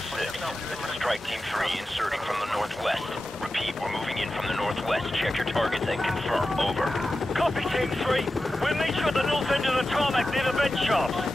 6. This is Strike Team 3 inserting from the northwest. Repeat, we're moving in from the northwest. Check your targets and confirm. Over. Copy, Team 3. We'll meet you at the north end of the tarmac near the vent shafts.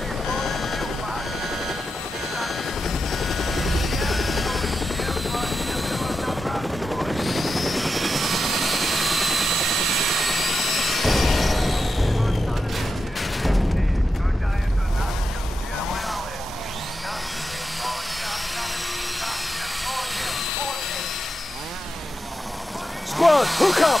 Squad, hook up!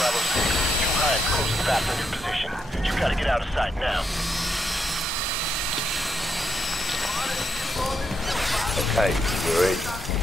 Bravo 6, too high and close and fast on your position. You gotta get out of sight now. Okay, we're in.